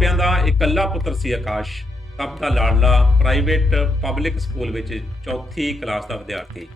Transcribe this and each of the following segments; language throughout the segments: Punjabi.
ਮਾਪਿਆਂ ਦਾ ਇਕੱਲਾ ਪੁੱਤਰ ਸੀ ਆਕਾਸ਼ ਸਭ ਦਾ ਲਾਡਲਾ ਪ੍ਰਾਈਵੇਟ ਪਬਲਿਕ ਸਕੂਲ ਵਿੱਚ ਚੌਥੀ ਕਲਾਸ ਦਾ ਵਿਦਿਆਰਥੀ।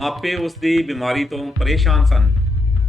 ਮਾਪੇ ਉਸ ਦੀ ਬਿਮਾਰੀ ਤੋਂ ਪਰੇਸ਼ਾਨ ਸਨ।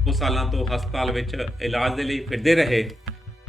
ਉਹ ਸਾਲਾਂ ਤੋਂ ਹਸਪਤਾਲ ਵਿੱਚ ਇਲਾਜ ਦੇ ਲਈ ਫਿਰਦੇ ਰਹੇ।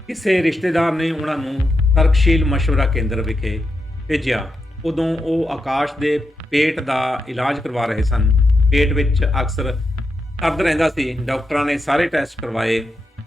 ਕਿਸੇ ਰਿਸ਼ਤੇਦਾਰ ਨੇ ਉਹਨਾਂ ਨੂੰ ਤਰਕਸ਼ੀਲ ਮਸ਼ਵਰਾ ਕੇਂਦਰ ਵਿਖੇ ਭੇਜਿਆ। ਉਦੋਂ ਉਹ ਆਕਾਸ਼ ਦੇ ਪੇਟ ਦਾ ਇਲਾਜ ਕਰਵਾ ਰਹੇ ਸਨ। ਪੇਟ ਵਿੱਚ ਅਕਸਰ ਦਰਦ ਰਹਿੰਦਾ ਸੀ। ਡਾਕਟਰਾਂ ਨੇ ਸਾਰੇ ਟੈਸਟ ਕਰਵਾਏ।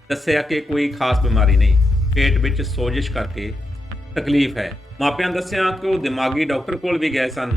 ਦੱਸਿਆ ਕਿ ਕੋਈ ਖਾਸ ਬਿਮਾਰੀ ਨਹੀਂ। ਪੇਟ ਵਿੱਚ ਸੋਜਿਸ਼ ਕਰਕੇ ਤਕਲੀਫ ਹੈ। ਮਾਪਿਆਂ ਦੱਸਿਆ ਕਿ ਉਹ ਦਿਮਾਗੀ ਡਾਕਟਰ ਕੋਲ ਵੀ ਗਏ ਸਨ।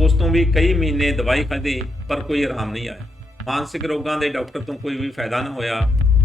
ਉਸ ਤੋਂ ਵੀ ਕਈ ਮਹੀਨੇ ਦਵਾਈ ਖਾਧੀ, ਪਰ ਕੋਈ ਆਰਾਮ ਨਹੀਂ ਆਇਆ। ਮਾਨਸਿਕ ਰੋਗਾਂ ਦੇ ਡਾਕਟਰ ਤੋਂ ਕੋਈ ਵੀ ਫਾਇਦਾ ਨਾ ਹੋਇਆ,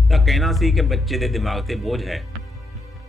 ਤਾਂ ਕਹਿਣਾ ਸੀ ਕਿ ਬੱਚੇ ਦੇ ਦਿਮਾਗ ਤੇ ਬੋਝ ਹੈ।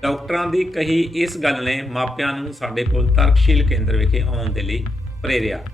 ਡਾਕਟਰਾਂ ਦੀ ਕਹੀ ਇਸ ਗੱਲ ਨੇ ਮਾਪਿਆਂ ਨੂੰ ਸਾਡੇ ਕੋਲ ਤਰਕਸ਼ੀਲ ਕੇਂਦਰ ਵਿਖੇ ਆਉਣ ਦੇ ਲਈ ਪ੍ਰੇਰਿਆ।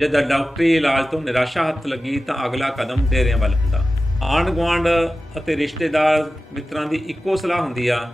ਜਦ ਡਾਕਟਰੀ ਇਲਾਜ ਤੋਂ ਨਿਰਾਸ਼ਾ ਹੱਥ ਲੱਗੀ, ਤਾਂ ਅਗਲਾ ਕਦਮ ਦੇਰਿਆਂ ਵੱਲ ਹੁੰਦਾ। ਆਂਢ ਗੁਆਂਢ ਅਤੇ ਰਿਸ਼ਤੇਦਾਰ ਮਿੱਤਰਾਂ ਦੀ ਇੱਕੋ ਸਲਾਹ ਹੁੰਦੀ ਆ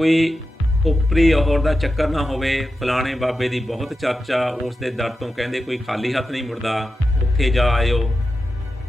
ਕੋਈ ਉਪਰੀ ਔਰ ਦਾ ਚੱਕਰ ਨਾ ਹੋਵੇ, ਫਲਾਣੇ ਬਾਬੇ ਦੀ ਬਹੁਤ ਚਰਚਾ ਉਸ ਦੇ ਦਰ ਤੋਂ ਕਹਿੰਦੇ ਕੋਈ ਖਾਲੀ ਹੱਥ ਨਹੀਂ ਮੁੜਦਾ, ਉੱਥੇ ਜਾ ਆਇਓ।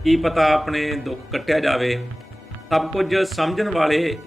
ਕੀ ਪਤਾ ਆਪਣੇ ਦੁੱਖ ਕੱਟਿਆ ਜਾਵੇ। ਸਭ ਕੁਝ ਸਮਝਣ ਵਾਲੇ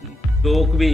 ਲੋਕ ਵੀ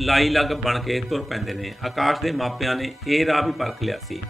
ਲਾਈ ਲੱਗ ਬਣ ਕੇ ਤੁਰ ਪੈਂਦੇ ਨੇ। ਆਕਾਸ਼ ਦੇ ਮਾਪਿਆਂ ਨੇ ਇਹ ਰਾਹ ਵੀ ਪਰਖ ਲਿਆ ਸੀ।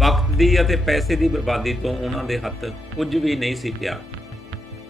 ਵਕਤ ਦੀ ਅਤੇ ਪੈਸੇ ਦੀ ਬਰਬਾਦੀ ਤੋਂ ਉਹਨਾਂ ਦੇ ਹੱਥ ਕੁਝ ਵੀ ਨਹੀਂ ਸੀ ਪਿਆ।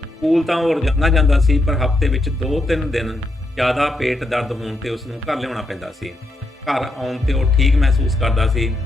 ਸਕੂਲ ਤਾਂ ਉਹ ਰੋਜ਼ਾਨਾ ਜਾਂਦਾ ਸੀ, ਪਰ ਹਫ਼ਤੇ ਵਿੱਚ 2-3 ਦਿਨ ਜ਼ਿਆਦਾ ਪੇਟ ਦਰਦ ਹੋਣ ਤੇ ਉਸ ਨੂੰ ਘਰ ਲਿਆਉਣਾ ਪੈਂਦਾ ਸੀ। ਘਰ ਆਉਣ ਤੇ ਉਹ ਠੀਕ ਮਹਿਸੂਸ ਕਰਦਾ ਸੀ।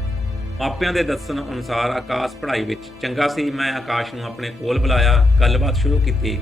ਮਾਪਿਆਂ ਦੇ ਦੱਸਣ ਅਨੁਸਾਰ ਆਕਾਸ਼ ਪੜ੍ਹਾਈ ਵਿੱਚ ਚੰਗਾ ਸੀ। ਮੈਂ ਆਕਾਸ਼ ਨੂੰ ਆਪਣੇ ਕੋਲ ਬੁਲਾਇਆ, ਗੱਲਬਾਤ ਸ਼ੁਰੂ ਕੀਤੀ।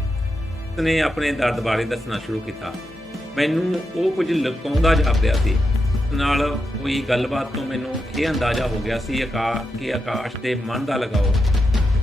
ਉਸਨੇ ਆਪਣੇ ਦਰਦ ਬਾਰੇ ਦੱਸਣਾ ਸ਼ੁਰੂ ਕੀਤਾ। ਮੈਨੂੰ ਉਹ ਕੁਝ ਲੁਕਾਉਂਦਾ ਜਾਪਦਾ ਸੀ। ਨਾਲ ਕੋਈ ਗੱਲਬਾਤ ਤੋਂ ਮੈਨੂੰ ਇਹ ਅੰਦਾਜ਼ਾ ਹੋ ਗਿਆ ਸੀ ਆਕਾ ਕਿ ਆਕਾਸ਼ ਦੇ ਮਨ ਦਾ ਲਗਾਓ।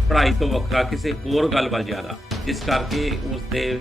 ਪੜ੍ਹਾਈ ਤੋਂ ਵੱਖਰਾ ਕਿਸੇ ਹੋਰ ਗੱਲ ਵੱਲ ਜ਼ਿਆਦਾ। ਜਿਸ ਕਰਕੇ ਉਸ ਦੇ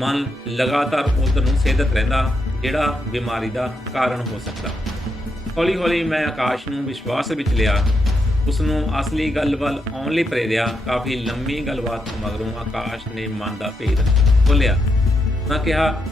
ਮਨ ਲਗਾਤਾਰ ਉਸ ਨੂੰ ਸੇਧਤ ਰਹਿੰਦਾ, ਜਿਹੜਾ ਬਿਮਾਰੀ ਦਾ ਕਾਰਨ ਹੋ ਸਕਦਾ। ਹੌਲੀ ਹੌਲੀ ਮੈਂ ਆਕਾਸ਼ ਨੂੰ ਵਿਸ਼ਵਾਸ ਵਿੱਚ ਲਿਆ। ਉਸ ਨੂੰ ਅਸਲੀ ਗੱਲ ਵੱਲ ਆਉਣ ਲਈ ਪ੍ਰੇਰਿਆ। ਕਾਫੀ ਲੰਮੀ ਗੱਲਬਾਤ ਮਗਰੋਂ ਆਕਾਸ਼ ਨੇ ਮਨ ਦਾ ਭੇਦ ਖੋਲ੍ਹਿਆ। ਮੈਂ ਕਿਹਾ,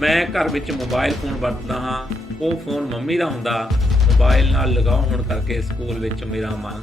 ਮੈਂ ਘਰ ਵਿੱਚ ਮੋਬਾਈਲ ਫੋਨ ਵਰਤਦਾ ਹਾਂ। ਉਹ ਫੋਨ ਮੰਮੀ ਦਾ ਹੁੰਦਾ। ਮੋਬਾਈਲ ਨਾਲ ਲਗਾਓ ਹੋਣ ਕਰਕੇ ਸਕੂਲ ਵਿੱਚ ਮੇਰਾ ਮਨ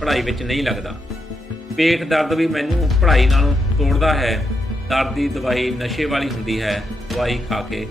ਪੜ੍ਹਾਈ ਵਿੱਚ ਨਹੀਂ ਲੱਗਦਾ। ਪੇਟ ਦਰਦ ਵੀ ਮੈਨੂੰ ਪੜ੍ਹਾਈ ਨਾਲੋਂ ਤੋੜਦਾ ਹੈ। ਦਰਦ ਦੀ ਦਵਾਈ ਨਸ਼ੇ ਵਾਲੀ ਹੁੰਦੀ ਹੈ। ਦਵਾਈ ਖਾ ਕੇ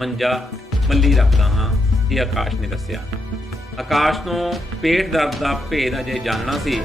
ਮੰਜਾ ਮੱਲੀ ਰੱਖਦਾ ਹਾਂ, ਇਹ ਆਕਾਸ਼ ਨੇ ਦੱਸਿਆ। ਆਕਾਸ਼ ਨੂੰ ਪੇਟ ਦਰਦ ਦਾ ਭੇਦ ਅਜੇ ਜਾਣਨਾ ਸੀ।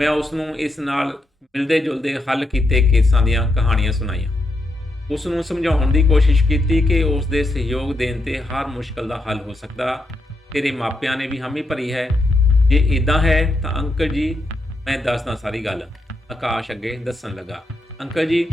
ਮੈਂ ਉਸ ਨੂੰ ਇਸ ਨਾਲ ਮਿਲਦੇ ਜੁਲਦੇ ਹੱਲ ਕੀਤੇ ਕੇਸਾਂ ਦੀਆਂ ਕਹਾਣੀਆਂ ਸੁਣਾਈਆਂ। ਉਸ ਨੂੰ ਸਮਝਾਉਣ ਦੀ ਕੋਸ਼ਿਸ਼ ਕੀਤੀ ਕਿ ਉਸ ਦੇ ਸਹਿਯੋਗ ਦੇਣ ਤੇ ਹਰ ਮੁਸ਼ਕਲ ਦਾ ਹੱਲ ਹੋ ਸਕਦਾ। ਤੇਰੇ ਮਾਪਿਆਂ ਨੇ ਵੀ ਹਾਮੀ ਭਰੀ ਹੈ। ਜੇ ਇਦਾਂ ਹੈ ਤਾਂ ਅੰਕਲ ਜੀ ਮੈਂ ਦੱਸਦਾ ਸਾਰੀ ਗੱਲ। ਆਕਾਸ਼ ਅੱਗੇ ਦੱਸਣ ਲੱਗਾ, ਅੰਕਲ ਜੀ,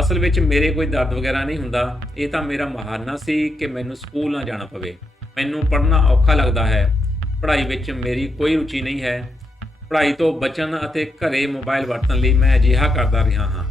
ਅਸਲ ਵਿੱਚ ਮੇਰੇ ਕੋਈ ਦਰਦ ਵਗੈਰਾ ਨਹੀਂ ਹੁੰਦਾ। ਇਹ ਤਾਂ ਮੇਰਾ ਮਹਾਨਾ ਸੀ ਕਿ ਮੈਨੂੰ ਸਕੂਲ ਨਾ ਜਾਣਾ ਪਵੇ। ਮੈਨੂੰ ਪੜ੍ਹਨਾ ਔਖਾ ਲੱਗਦਾ ਹੈ। ਪੜ੍ਹਾਈ ਵਿੱਚ ਮੇਰੀ ਕੋਈ ਰੁਚੀ ਨਹੀਂ ਹੈ। ਪੜ੍ਹਾਈ ਤੋਂ ਬਚਣ ਅਤੇ ਘਰੇ ਮੋਬਾਈਲ ਵਰਤਣ ਲਈ ਮੈਂ ਅਜਿਹਾ ਕਰਦਾ ਰਿਹਾ ਹਾਂ।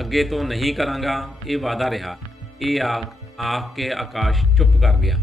ਅੱਗੇ ਤੋਂ ਨਹੀਂ ਕਰਾਂਗਾ, ਇਹ ਵਾਅਦਾ ਰਿਹਾ। ਇਹ ਆਖ ਆਖ ਕੇ ਆਕਾਸ਼ ਚੁੱਪ ਕਰ ਗਿਆ।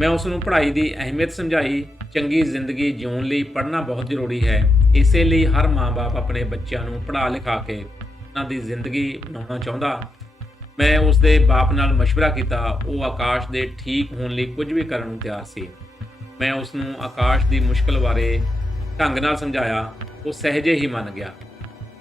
ਮੈਂ ਉਸ ਨੂੰ ਪੜ੍ਹਾਈ ਦੀ ਅਹਿਮੀਅਤ ਸਮਝਾਈ ਚੰਗੀ ਜ਼ਿੰਦਗੀ ਜਿਉਣ ਲਈ ਪੜ੍ਹਨਾ ਬਹੁਤ ਜ਼ਰੂਰੀ ਹੈ ਇਸੇ ਲਈ ਹਰ ਮਾਂ-ਬਾਪ ਆਪਣੇ ਬੱਚਿਆਂ ਨੂੰ ਪੜ੍ਹਾ ਲਿਖਾ ਕੇ ਉਹਨਾਂ ਦੀ ਜ਼ਿੰਦਗੀ ਬਣਾਉਣਾ ਚਾਹੁੰਦਾ ਮੈਂ ਉਸ ਦੇ ਬਾਪ ਨਾਲ مشورہ ਕੀਤਾ ਉਹ ਆਕਾਸ਼ ਦੇ ਠੀਕ ਹੋਣ ਲਈ ਕੁਝ ਵੀ ਕਰਨ ਨੂੰ ਤਿਆਰ ਸੀ ਮੈਂ ਉਸ ਨੂੰ ਆਕਾਸ਼ ਦੀ ਮੁਸ਼ਕਲ ਬਾਰੇ ਢੰਗ ਨਾਲ ਸਮਝਾਇਆ ਉਹ ਸਹਿਜੇ ਹੀ ਮੰਨ ਗਿਆ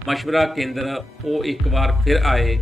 ਮਸ਼ਵਰਾ ਕੇਂਦਰ ਉਹ ਇੱਕ ਵਾਰ ਫਿਰ ਆਏ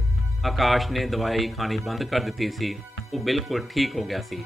ਆਕਾਸ਼ ਨੇ ਦਵਾਈ ਖਾਣੀ ਬੰਦ ਕਰ ਦਿੱਤੀ ਸੀ ਉਹ ਬਿਲਕੁਲ ਠੀਕ ਹੋ ਗਿਆ ਸੀ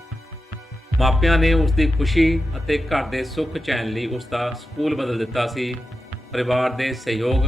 ਮਾਪਿਆਂ ਨੇ ਉਸ ਦੀ ਖੁਸ਼ੀ ਅਤੇ ਘਰ ਦੇ ਸੁੱਖ ਚੈਨ ਲਈ ਉਸ ਦਾ ਸਕੂਲ ਬਦਲ ਦਿੱਤਾ ਸੀ। ਪਰਿਵਾਰ ਦੇ ਸਹਿਯੋਗ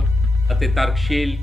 ਅਤੇ ਤਰਕਸ਼ੀਲ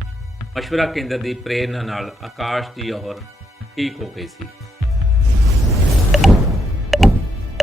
ਮਸ਼ਵਰਾ ਕੇਂਦਰ ਦੀ ਪ੍ਰੇਰਣਾ ਨਾਲ ਆਕਾਸ਼ ਦੀ ਔਰ ਠੀਕ ਹੋ ਗਈ ਸੀ।